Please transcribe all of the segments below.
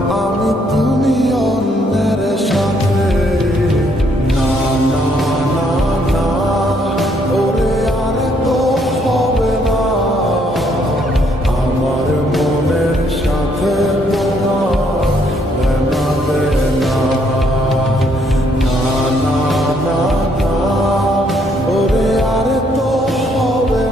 oh. oh.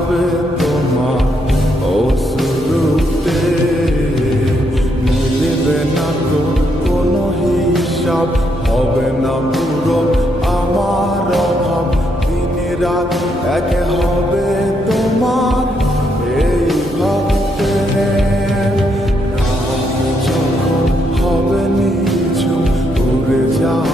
হবে তোমার অসুরূপে মিলবে না কোনো হিসাব হবে না পুরো আমার অভাব দিনে রাত একে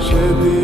Should be